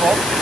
from.